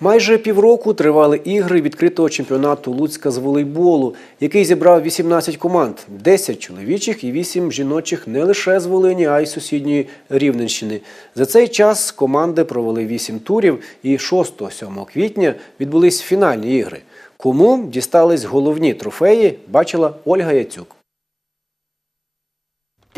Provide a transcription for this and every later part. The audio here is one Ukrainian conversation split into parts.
Майже півроку тривали ігри відкритого чемпіонату Луцька з волейболу, який зібрав 18 команд, 10 чоловічих і 8 жіночих не лише з Волині, а й сусідньої Рівненщини. За цей час команди провели 8 турів і 6-7 квітня відбулись фінальні ігри. Кому дістались головні трофеї, бачила Ольга Яцюк.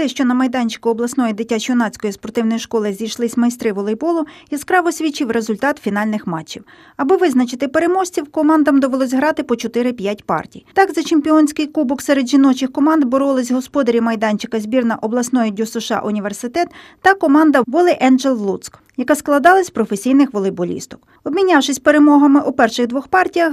Те, що на майданчику обласної дитячо-юнацької спортивної школи зійшлись майстри волейболу, яскраво свідчив результат фінальних матчів. Аби визначити переможців, командам довелось грати по 4-5 партій. Так, за чемпіонський кубок серед жіночих команд боролись господарі майданчика збірна обласної ДЮСШ університет та команда Волей Енджел Луцьк, яка складалась з професійних волейболісток. Обмінявшись перемогами у перших двох партіях,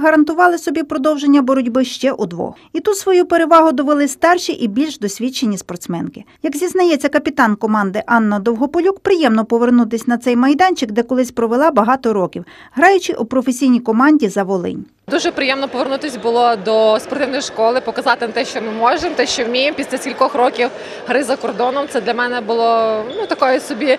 гарантували собі продовження боротьби ще у двох. І тут свою перевагу довели старші і більш досвідчені спортсменки. Як зізнається капітан команди Анна Довгополюк, приємно повернутися на цей майданчик, де колись провела багато років, граючи у професійній команді за Волинь. Дуже приємно повернутися було до спортивної школи, показати те, що ми можемо, те, що вміємо після стількох років гри за кордоном. Це для мене було ну такою собі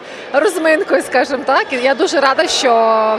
розминкою, скажімо так. І я дуже рада, що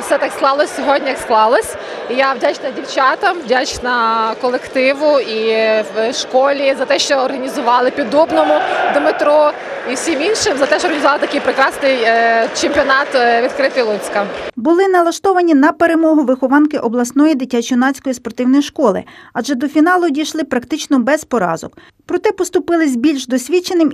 все так склалось сьогодні, як склалось. І я вдячна дівчатам, вдячна колективу і школі за те, що організували піддубному Дмитру і всім іншим за те, що організували такий прекрасний е, чемпіонат е, відкритий Луцька. Були налаштовані на перемогу вихованки обласної дитячо-юнацької спортивної школи, адже до фіналу дійшли практично без поразок. Проте поступили з більш досвідченим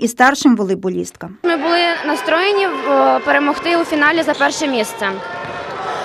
і старшим волейболісткам. Ми були настроєні е, перемогти у фіналі за перше місце.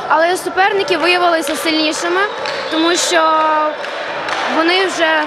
Але суперники виявилися сильнішими, тому що вони вже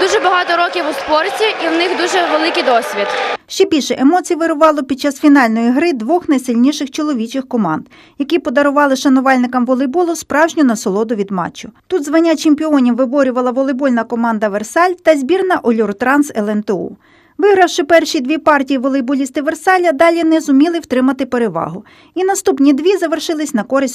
дуже багато років у спорті і в них дуже великий досвід. Ще більше емоцій вирувало під час фінальної гри двох найсильніших чоловічих команд, які подарували шанувальникам волейболу справжню насолоду від матчу. Тут звання чемпіонів виборювала волейбольна команда Версаль та збірна Ольортранс ЛНТУ. Вигравши перші дві партії волейболісти Версаля, далі не зуміли втримати перевагу. І наступні дві завершились на користь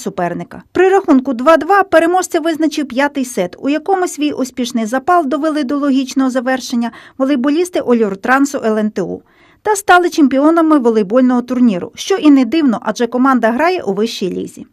суперника. При рахунку 2-2 переможця визначив п'ятий сет, у якому свій успішний запал довели до логічного завершення волейболісти Ольортрансу ЛНТУ та стали чемпіонами волейбольного турніру, що і не дивно, адже команда грає у вищій лізі.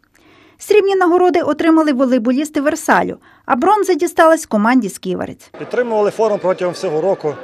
Срібні нагороди отримали волейболісти Версалю, а бронза дісталась команді Сківерець. Підтримували форму протягом всього року.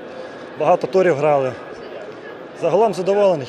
Багато турів грали. Загалом задоволений.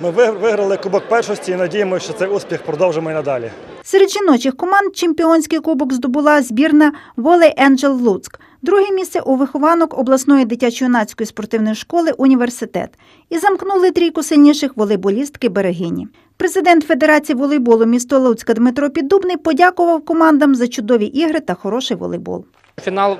Ми виграли кубок першості і надіємося, що цей успіх продовжимо і надалі. Серед жіночих команд чемпіонський кубок здобула збірна Волей Енджел Луцьк. Друге місце у вихованок обласної дитячо-юнацької спортивної школи університет. І замкнули трійку сильніших волейболістки Берегині. Президент Федерації волейболу місто Луцька Дмитро Піддубний подякував командам за чудові ігри та хороший волейбол. Фінал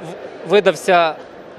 видався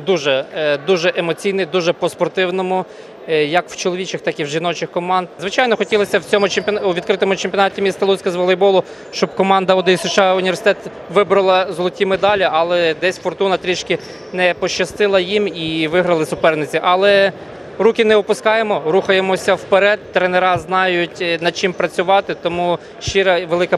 дуже, е, дуже емоційний, дуже по-спортивному, е, як в чоловічих, так і в жіночих команд. Звичайно, хотілося в цьому чемпіон... у відкритому чемпіонаті міста Луцька з волейболу, щоб команда ОДІ університет вибрала золоті медалі, але десь фортуна трішки не пощастила їм і виграли суперниці. Але руки не опускаємо, рухаємося вперед. Тренера знають е, над чим працювати, тому щира велика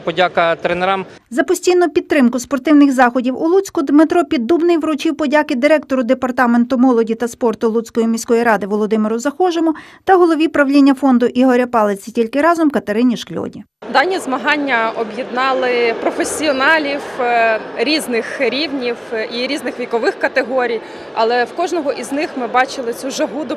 подяка тренерам. За постійну підтримку спортивних заходів у Луцьку Дмитро Піддубний вручив подяки директору департаменту молоді та спорту Луцької міської ради Володимиру Захожому та голові правління фонду Ігоря Палиці тільки разом Катерині Шкльоді. Дані змагання об'єднали професіоналів е, різних рівнів е, і різних вікових категорій. Але в кожного із них ми бачили цю жагу до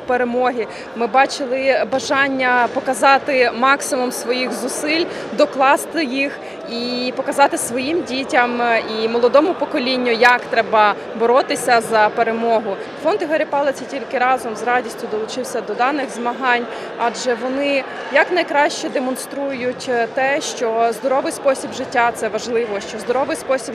перемоги. Ми бачили бажання показати максимум своїх зусиль, докласти їх і показати своїм дітям е, і молодому поколінню, як треба боротися за перемогу. Фонд Ігоря Палиці тільки разом з радістю долучився до даних змагань, адже вони якнайкраще демонструють е, те, що здоровий спосіб життя це важливо, що здоровий спосіб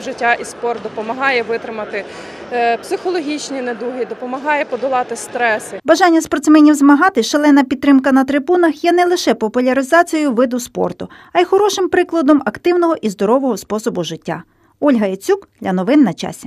життя і спорт допомагає витримати е, психологічні недуги, допомагає подолати стреси. Бажання спортсменів змагати, шалена підтримка на трибунах є не лише популяризацією виду спорту, а й хорошим прикладом активного і здорового способу життя. Ольга Яцюк для новин на часі.